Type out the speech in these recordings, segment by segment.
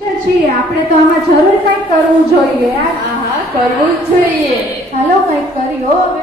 છીએ. આપણે તો આમાં જરૂર કંઈક કરવું જોઈએ. કરવું જ જોઈએ. હાલો કંઈક કર્યો હવે.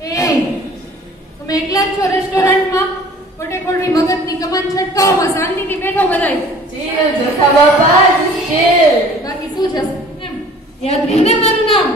એ તમે એકલા જ છો રેસ્ટોરન્ટમાં? ખોટે ખોટી મગજની કમાન છટકાવમાં શાંતિથી બેઠો બધાય. ચીલ જસા બાપા ચીલ બાકી શું છે? એમ યાદ રહીને મારું નામ?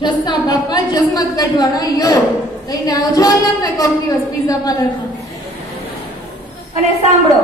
જસ્સા બાપા જસમત કઢવાળા યો. લઈને આવજો અહીંયા કોક દિવસ પીઝા પાર્લરમાં અને સાંભળો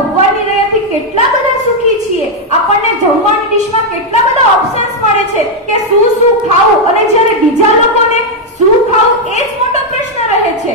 ભગવાનની દયાથી કેટલા બધા સુખી છીએ? આપણને જમવાની ડીશમાં કેટલા બધા ઓપ્શન્સ મળે છે કે શું શું ખાવું? અને જ્યારે બીજા લોકોને શું ખાવું એ જ મોટો પ્રશ્ન રહે છે.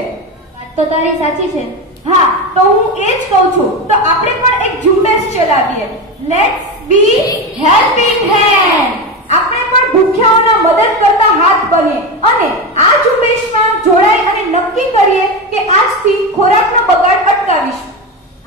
વાત તો તારી સાચી છે. હા તો હું એ જ કહું છું. તો આપણે પણ એક ઝુંબેશ ચલાવીએ. લેટ્સ બી હેલ્પિંગ હેન્ડ આપણે પણ ભૂખ્યાઓના મદદ કરતા હાથ બનીએ. અને આ ઝુંબેશમાં જોડાઈ અને નક્કી કરીએ કે આજથી ખોરાકનો બગાડ અટકાવીશું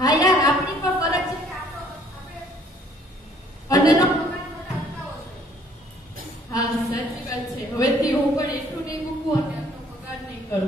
હા યાર આપણી પણ ફરજ છે કે આપણો આપણે અન્નનો બગાડ થોડા અટકાવવો જોઈએ. હા સાચી વાત છે હવેથી હું પણ એટલું નહીં મૂકું અને અન્નનો બગાડ નહીં કરું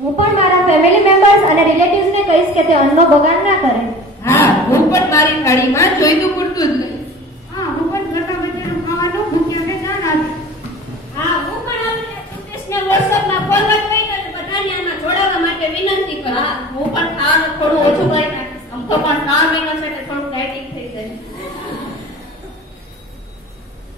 હું પણ મારા ફેમિલી મેમ્બર્સ અને રિલેટિવ્સને કહીશ કે તે અન્નનો બગાડ ના કરે. હા હું પણ મારી થાળીમાં જોઈતું પૂરતું જ લઈશ. હા હું પણ ઘરના ખાવાનું ભૂખ્યાને જાન આપીશ હા હું પણ આપણે સુદેશને વોટ્સએપમાં ફોરવર્ડ કરીને બધાને આમાં જોડાવા માટે વિનંતી કરું. હા હું પણ ખાવાનું થોડું ઓછું કરી નાખીશ. તો પણ ત્રણ મહિના છે એટલે થોડું ડાયટિંગ થઈ જાય.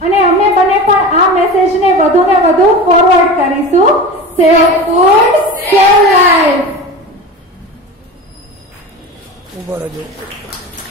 અને અમે બને પણ આ મેસેજને વધુ ને વધુ ફોરવર્ડ કરીશું. સેવ ફૂડ સેવ લાઈફ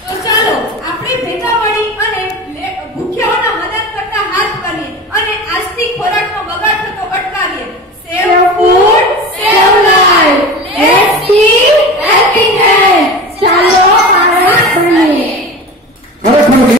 તો ચાલો આપણે ભેગા મળી